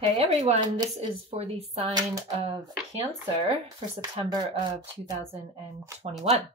Hey everyone, this is for the sign of Cancer for September of 2021.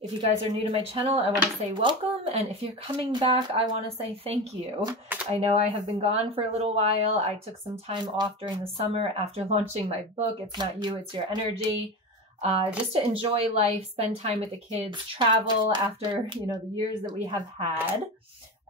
If you guys are new to my channel, I want to say welcome. And if you're coming back, I want to say thank you. I know I have been gone for a little while. I took some time off during the summer after launching my book, It's Not You, It's Your Energy. Uh, just to enjoy life, spend time with the kids, travel after, you know, the years that we have had.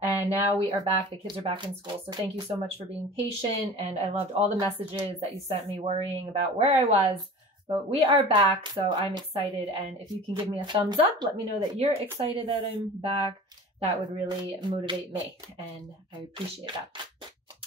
And now we are back. The kids are back in school. So thank you so much for being patient. And I loved all the messages that you sent me worrying about where I was. But we are back. So I'm excited. And if you can give me a thumbs up, let me know that you're excited that I'm back. That would really motivate me. And I appreciate that.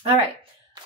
All right.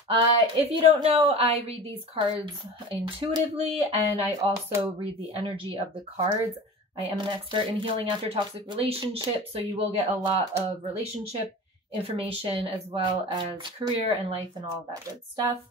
Uh, if you don't know, I read these cards intuitively and I also read the energy of the cards. I am an expert in healing after toxic relationships, so you will get a lot of relationship information as well as career and life and all that good stuff.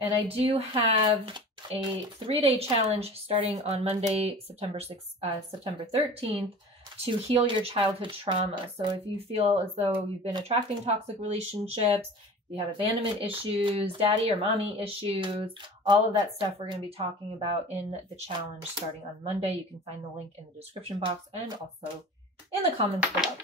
And I do have a three-day challenge starting on Monday, September 6th, uh, September 13th, to heal your childhood trauma. So if you feel as though you've been attracting toxic relationships, you have abandonment issues, daddy or mommy issues, all of that stuff we're going to be talking about in the challenge starting on Monday. You can find the link in the description box and also in the comments below.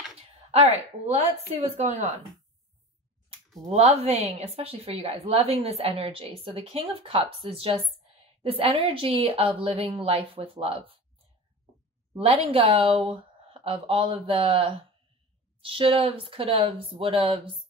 All right, let's see what's going on. Loving, especially for you guys, loving this energy. So the King of Cups is just this energy of living life with love. Letting go of all of the should haves, could haves, would haves,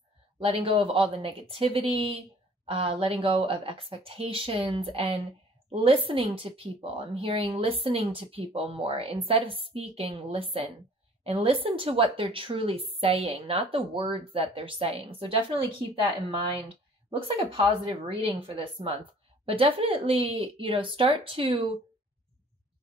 letting go of all the negativity, uh, letting go of expectations, and listening to people. I'm hearing listening to people more. Instead of speaking, listen. And listen to what they're truly saying, not the words that they're saying. So definitely keep that in mind. Looks like a positive reading for this month, but definitely, you know, start to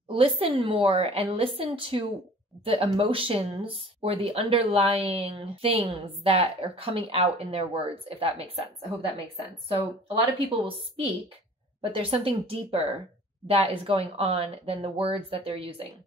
listen more and listen to the emotions or the underlying things that are coming out in their words, if that makes sense. I hope that makes sense. So, a lot of people will speak, but there's something deeper that is going on than the words that they're using.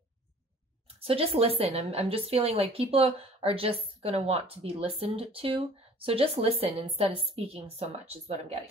So, just listen. I'm, I'm just feeling like people are just going to want to be listened to. So, just listen instead of speaking so much, is what I'm getting.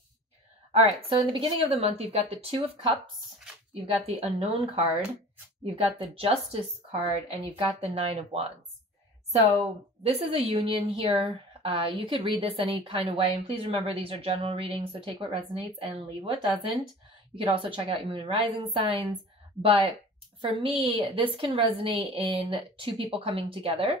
All right. So, in the beginning of the month, you've got the Two of Cups, you've got the Unknown card you've got the Justice card, and you've got the Nine of Wands. So this is a union here. Uh, you could read this any kind of way. And please remember, these are general readings, so take what resonates and leave what doesn't. You could also check out your moon and rising signs. But for me, this can resonate in two people coming together.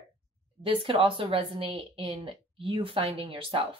This could also resonate in you finding yourself.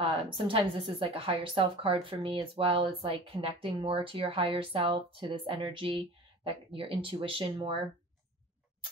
Um, sometimes this is like a higher self card for me as well as like connecting more to your higher self, to this energy that your intuition more.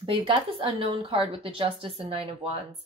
But you've got this unknown card with the Justice and Nine of Wands.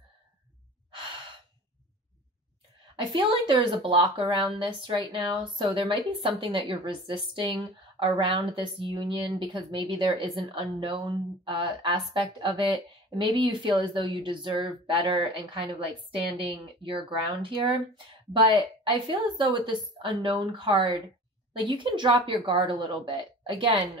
I feel like there is a block around this right now. So there might be something that you're resisting around this union because maybe there is an unknown uh, aspect of it. And maybe you feel as though you deserve better and kind of like standing your ground here. But I feel as though with this unknown card, like you can drop your guard a little bit. Again,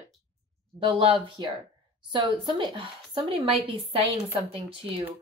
the love here. So somebody somebody might be saying something to you,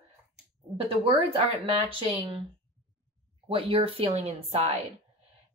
but the words aren't matching what you're feeling inside.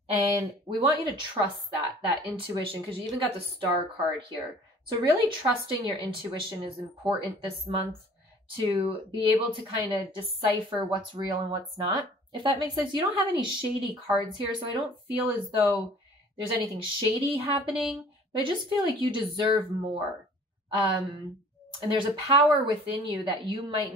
And we want you to trust that, that intuition, because you even got the star card here. So really trusting your intuition is important this month to be able to kind of decipher what's real and what's not. If that makes sense. You don't have any shady cards here, so I don't feel as though there's anything shady happening. But I just feel like you deserve more. Um, and there's a power within you that you might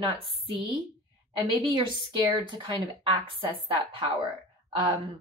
not see. And maybe you're scared to kind of access that power. Um,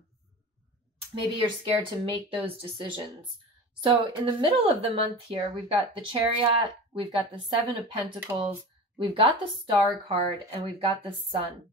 maybe you're scared to make those decisions. So in the middle of the month here, we've got the chariot, we've got the seven of pentacles, we've got the star card, and we've got the sun.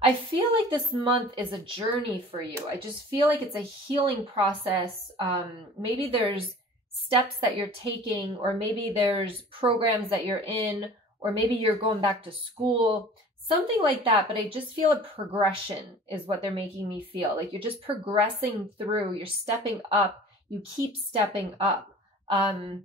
I feel like this month is a journey for you. I just feel like it's a healing process. Um, maybe there's steps that you're taking, or maybe there's programs that you're in, or maybe you're going back to school, something like that. But I just feel a progression is what they're making me feel. Like you're just progressing through, you're stepping up, you keep stepping up. Um,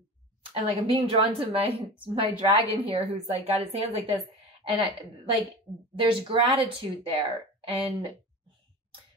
and like I'm being drawn to my my dragon here who's like got his hands like this and I like there's gratitude there and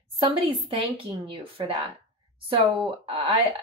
somebody's thanking you for that. So I,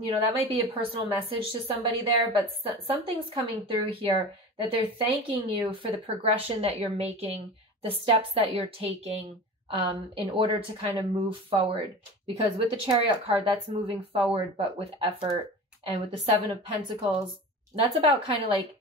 you know, that might be a personal message to somebody there, but something's coming through here that they're thanking you for the progression that you're making, the steps that you're taking um, in order to kind of move forward. Because with the chariot card, that's moving forward, but with effort. And with the seven of pentacles, that's about kind of like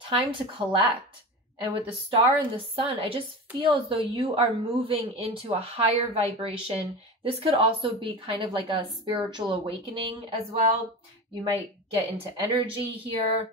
time to collect. And with the star and the sun, I just feel as though you are moving into a higher vibration. This could also be kind of like a spiritual awakening as well. You might get into energy here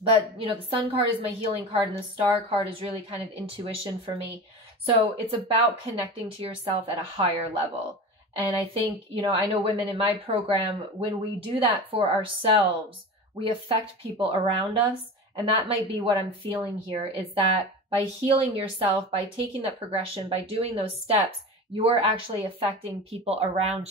but, you know, the sun card is my healing card and the star card is really kind of intuition for me. So it's about connecting to yourself at a higher level. And I think, you know, I know women in my program, when we do that for ourselves, we affect people around us. And that might be what I'm feeling here is that by healing yourself, by taking that progression, by doing those steps, you're actually affecting people around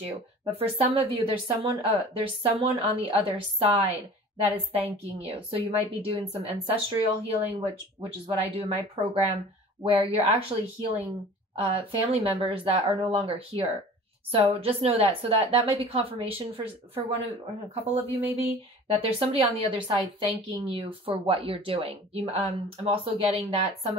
you. But for some of you, there's someone, uh, there's someone on the other side that is thanking you. So you might be doing some ancestral healing, which which is what I do in my program, where you're actually healing uh, family members that are no longer here. So just know that. So that that might be confirmation for for one of a couple of you maybe that there's somebody on the other side thanking you for what you're doing. You, um, I'm also getting that some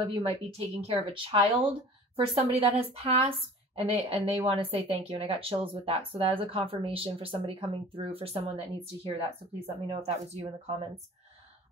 of you might be taking care of a child for somebody that has passed and they and they want to say thank you and i got chills with that. So that is a confirmation for somebody coming through for someone that needs to hear that. So please let me know if that was you in the comments.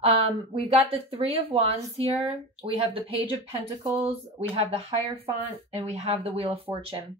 Um, we've got the three of wands here. We have the page of pentacles we have the hierophant and we have the wheel of fortune.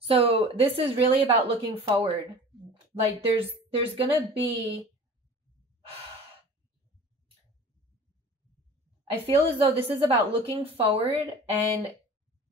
So this is really about looking forward. Like there's there's gonna be I feel as though this is about looking forward and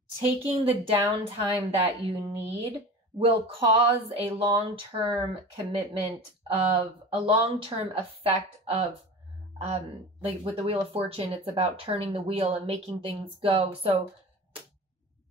taking the downtime that you need will cause a long-term commitment of a long-term effect of um, like with the wheel of fortune it's about turning the wheel and making things go. So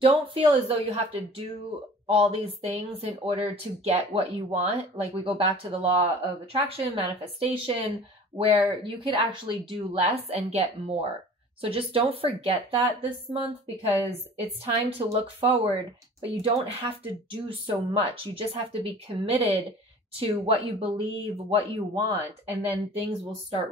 don't feel as though you have to do all these things in order to get what you want. Like we go back to the law of attraction manifestation where you could actually do less and get more so just don't forget that this month because it's time to look forward, but you don't have to do so much. You just have to be committed to what you believe, what you want, and then things will start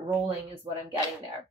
rolling, is what I'm getting there.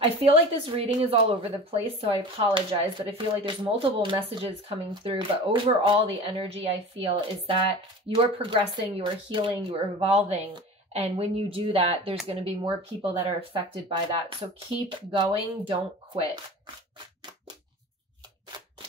I feel like this reading is all over the place, so I apologize, but I feel like there's multiple messages coming through. But overall, the energy I feel is that you are progressing, you are healing, you are evolving, and when you do that, there's going to be more people that are affected by that. So keep going. Don't quit.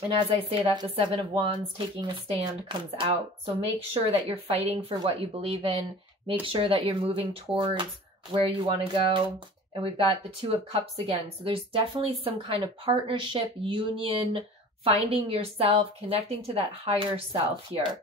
And as I say that, the Seven of Wands taking a stand comes out. So make sure that you're fighting for what you believe in. Make sure that you're moving towards where you want to go. And we've got the Two of Cups again. So there's definitely some kind of partnership, union, finding yourself, connecting to that higher self here.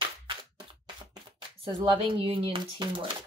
It says loving union, teamwork.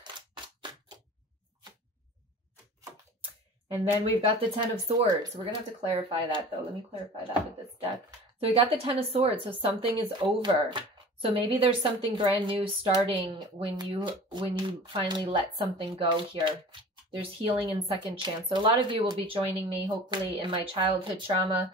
And then we've got the Ten of Swords. So we're going to have to clarify that, though. Let me clarify that with this deck. So we got the Ten of Swords. So something is over. So maybe there's something brand new starting when you when you finally let something go here. There's healing and second chance. So a lot of you will be joining me, hopefully, in my childhood trauma,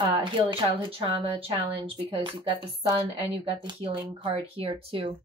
uh, heal the childhood trauma challenge because you've got the sun and you've got the healing card here too.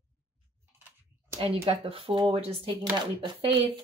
And you've got the Fool, which is taking that leap of faith.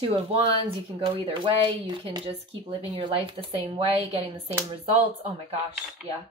Two of Wands, you can go either way. You can just keep living your life the same way, getting the same results. Oh my gosh, yeah.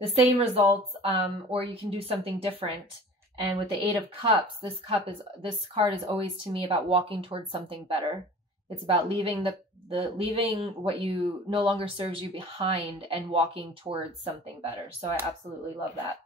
The same results, um, or you can do something different. And with the Eight of Cups, this cup is this card is always to me about walking towards something better. It's about leaving the the leaving what you no longer serves you behind and walking towards something better. So I absolutely love that.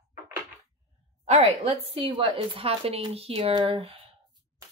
All right, let's see what is happening here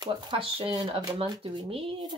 what question of the month do we need?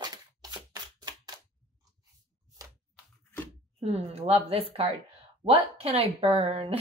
Hmm, love this card. What can I burn?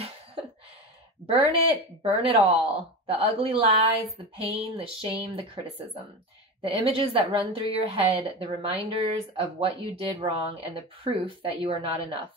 burn it, burn it all. The ugly lies, the pain, the shame, the criticism. The images that run through your head, the reminders of what you did wrong, and the proof that you are not enough.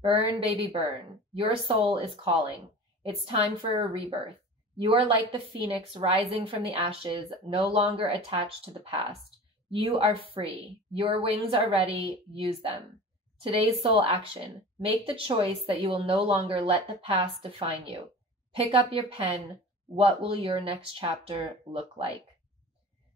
Burn, baby, burn. Your soul is calling. It's time for a rebirth. You are like the phoenix rising from the ashes, no longer attached to the past. You are free. Your wings are ready. Use them. Today's soul action. Make the choice that you will no longer let the past define you. Pick up your pen. What will your next chapter look like?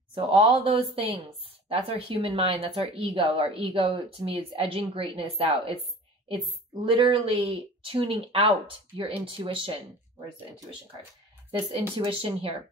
So, all those things, that's our human mind, that's our ego. Our ego to me is edging greatness out. It's it's literally tuning out your intuition. Where's the intuition card? This intuition here.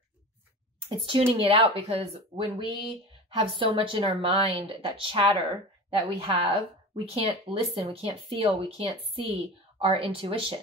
It's tuning it out because when we have so much in our mind, that chatter that we have, we can't listen, we can't feel, we can't see our intuition.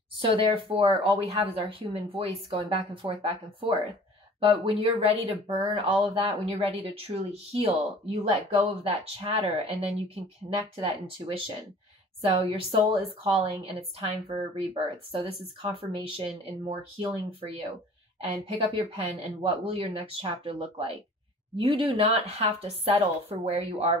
So therefore, all we have is our human voice going back and forth, back and forth. But when you're ready to burn all of that, when you're ready to truly heal, you let go of that chatter and then you can connect to that intuition. So your soul is calling and it's time for a rebirth. So this is confirmation and more healing for you. And pick up your pen and what will your next chapter look like? You do not have to settle for where you are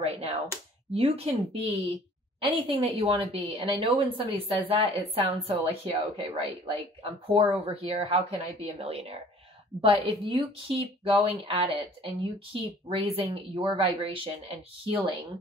right now. You can be anything that you want to be. And I know when somebody says that, it sounds so like, yeah, okay, right. Like I'm poor over here. How can I be a millionaire? But if you keep going at it and you keep raising your vibration and healing,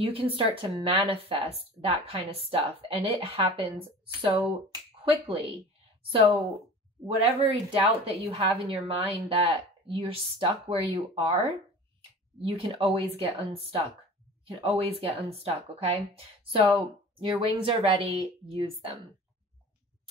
you can start to manifest that kind of stuff. And it happens so quickly. So, whatever doubt that you have in your mind that you're stuck where you are, you can always get unstuck. You can always get unstuck, okay? So your wings are ready, use them.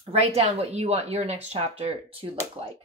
Write down what you want your next chapter to look like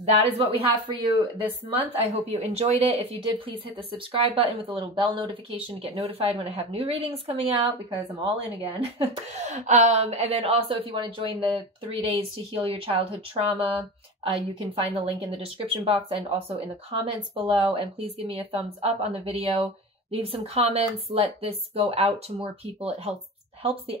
that is what we have for you this month. I hope you enjoyed it. If you did, please hit the subscribe button with a little bell notification to get notified when I have new readings coming out because I'm all in again. um, and then also, if you want to join the three days to heal your childhood trauma, uh, you can find the link in the description box and also in the comments below. And please give me a thumbs up on the video. Leave some comments. Let this go out to more people. It helps helps the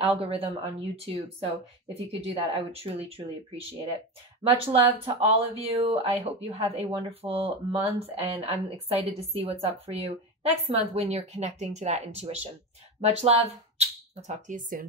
algorithm on YouTube. So if you could do that, I would truly, truly appreciate it. Much love to all of you. I hope you have a wonderful month, and I'm excited to see what's up for you next month when you're connecting to that intuition. Much love. I'll talk to you soon.